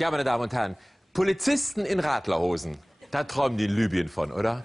Ja, meine Damen und Herren, Polizisten in Radlerhosen, da träumen die in Libyen von, oder?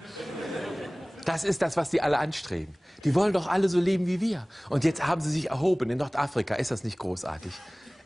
Das ist das, was die alle anstreben. Die wollen doch alle so leben wie wir. Und jetzt haben sie sich erhoben in Nordafrika. Ist das nicht großartig?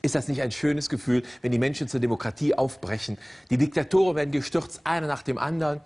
Ist das nicht ein schönes Gefühl, wenn die Menschen zur Demokratie aufbrechen? Die Diktatoren werden gestürzt, einer nach dem anderen.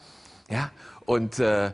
Ja, und äh,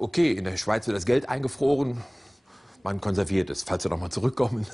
okay, in der Schweiz wird das Geld eingefroren. Man konserviert es, falls wir noch mal zurückkommen.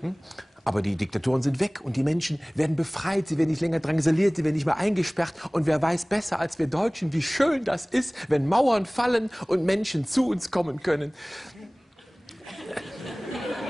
Aber die Diktatoren sind weg und die Menschen werden befreit, sie werden nicht länger drangsaliert, sie werden nicht mehr eingesperrt. Und wer weiß besser als wir Deutschen, wie schön das ist, wenn Mauern fallen und Menschen zu uns kommen können.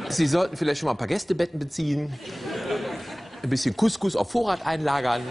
Sie sollten vielleicht schon mal ein paar Gästebetten beziehen, ein bisschen Couscous auf Vorrat einlagern.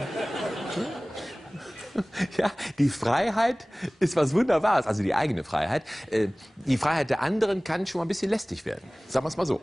Ja, die Freiheit ist was Wunderbares, also die eigene Freiheit. Äh, die Freiheit der anderen kann schon mal ein bisschen lästig werden. Sagen wir es mal so.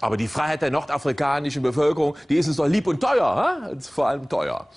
Aber die Freiheit der nordafrikanischen Bevölkerung, die ist uns doch lieb und teuer. He? Vor allem teuer.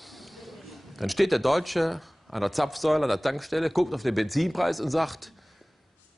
Dann steht der Deutsche an der Zapfsäule, an der Tankstelle, guckt auf den Benzinpreis und sagt,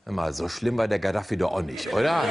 immer so schlimm war der Gaddafi doch auch nicht, oder?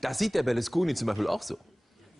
Das sieht der Berlusconi zum Beispiel auch so.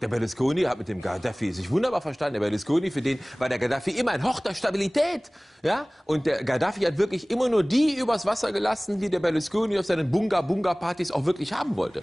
Der Berlusconi hat mit dem Gaddafi sich wunderbar verstanden. Der Berlusconi, für den war der Gaddafi immer ein Hort der Stabilität. Ja? Und der Gaddafi hat wirklich immer nur die übers Wasser gelassen, die der Berlusconi auf seinen Bunga-Bunga-Partys auch wirklich haben wollte.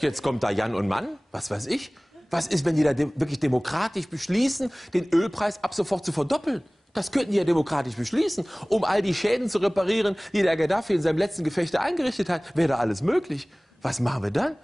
Jetzt kommt da Jan und Mann, was weiß ich. Was ist, wenn die da de wirklich demokratisch beschließen, den Ölpreis ab sofort zu verdoppeln? Das könnten die ja demokratisch beschließen, um all die Schäden zu reparieren, die der Gaddafi in seinem letzten Gefechte eingerichtet hat. Wäre da alles möglich. Was machen wir dann?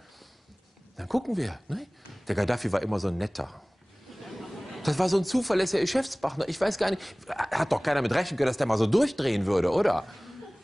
Dann gucken wir. Ne? Der Gaddafi war immer so ein netter. Das war so ein zuverlässiger Geschäftspartner. Ich weiß gar nicht, hat doch keiner mit rechnen können, dass der mal so durchdrehen würde, oder?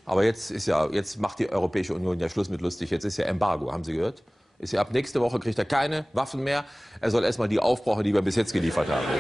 Aber jetzt ist ja, jetzt macht die Europäische Union ja Schluss mit lustig. Jetzt ist ja Embargo, haben Sie gehört? Ist ja ab nächste Woche kriegt er keine Waffen mehr. Er soll erstmal die aufbrauchen, die wir bis jetzt geliefert haben.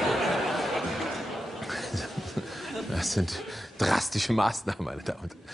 Das sind drastische Maßnahmen, meine Damen und Herren.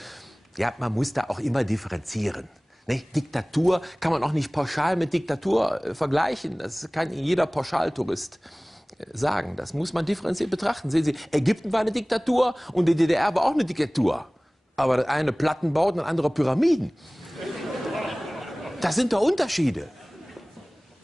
Ja, man muss da auch immer differenzieren. Ne? Diktatur kann man auch nicht pauschal mit Diktatur äh, vergleichen. Das kann jeder Pauschaltourist äh, sagen. Das muss man differenziert betrachten. Sehen Sie, Ägypten war eine Diktatur und die DDR war auch eine Diktatur. Aber das eine Platten baut und das andere Pyramiden. Das sind doch Unterschiede.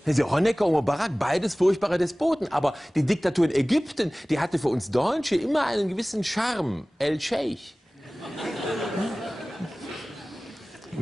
Sie, Honecker und Mubarak, beides furchtbare Despoten. Aber die Diktatur in Ägypten, die hatte für uns Deutsche immer einen gewissen Charme. El Sheikh.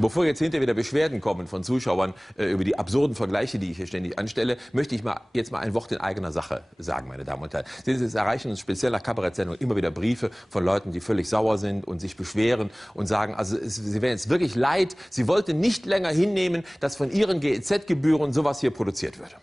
Bevor jetzt hinterher wieder Beschwerden kommen von Zuschauern äh, über die absurden Vergleiche, die ich hier ständig anstelle, möchte ich mal, jetzt mal ein Wort in eigener Sache sagen, meine Damen und Herren. Sie, es erreichen uns speziell nach Kabarettsendungen immer wieder Briefe von Leuten, die völlig sauer sind und sich beschweren und sagen, also es, sie wären jetzt wirklich leid, sie wollten nicht länger hinnehmen, dass von ihren GEZ-Gebühren sowas hier produziert wird.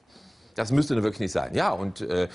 Das müsste wirklich nicht sein. Ja, und äh,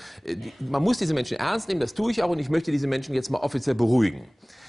man muss diese Menschen ernst nehmen, das tue ich auch und ich möchte diese Menschen jetzt mal offiziell beruhigen.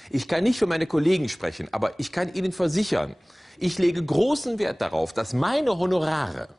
Ich kann nicht für meine Kollegen sprechen, aber ich kann Ihnen versichern, ich lege großen Wert darauf, dass meine Honorare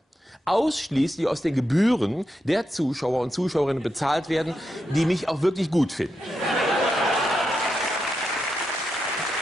ausschließlich aus den Gebühren der Zuschauer und Zuschauerinnen bezahlt werden, die mich auch wirklich gut finden.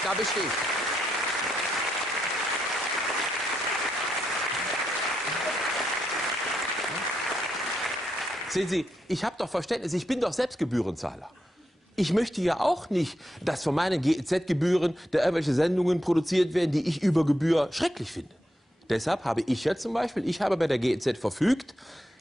Da bestehe ich. Sehen Sie, ich habe doch Verständnis, ich bin doch selbst Gebührenzahler. Ich möchte ja auch nicht, dass von meinen GEZ-Gebühren da irgendwelche Sendungen produziert werden, die ich über Gebühr schrecklich finde. Deshalb habe ich ja zum Beispiel, ich habe bei der GEZ verfügt,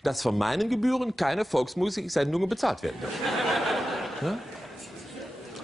dass von meinen Gebühren keine Volksmusiksendungen bezahlt werden dürfen. Ja?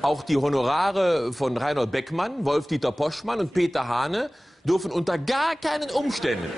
Auch die Honorare von Reinhold Beckmann, Wolf-Dieter Poschmann und Peter Hane dürfen unter gar keinen Umständen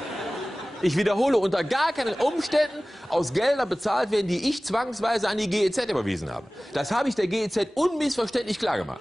ich wiederhole, unter gar keinen Umständen aus Geldern bezahlt werden, die ich zwangsweise an die GEZ überwiesen habe. Das habe ich der GEZ unmissverständlich klargemacht.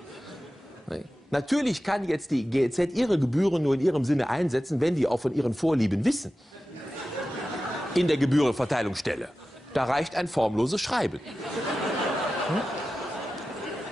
Natürlich kann jetzt die GEZ ihre Gebühren nur in ihrem Sinne einsetzen, wenn die auch von ihren Vorlieben wissen. In der Gebührenverteilungsstelle. Da reicht ein formloses Schreiben. Hm?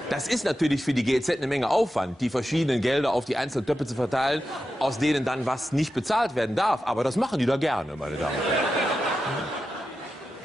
Das ist natürlich für die GEZ eine Menge Aufwand, die verschiedenen Gelder auf die einzelnen Töpfe zu verteilen, aus denen dann was nicht bezahlt werden darf. Aber das machen die da gerne, meine Damen und Herren.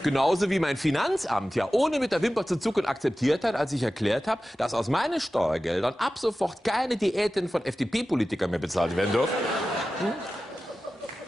Genauso wie mein Finanzamt ja ohne mit der Wimper zu zucken akzeptiert hat, als ich erklärt habe, dass aus meinen Steuergeldern ab sofort keine Diäten von FDP-Politikern mehr bezahlt werden dürfen.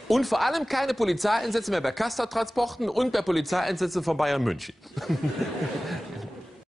Und vor allem keine Polizeieinsätze mehr bei Castor-Transporten und bei Polizeieinsätzen von Bayern München.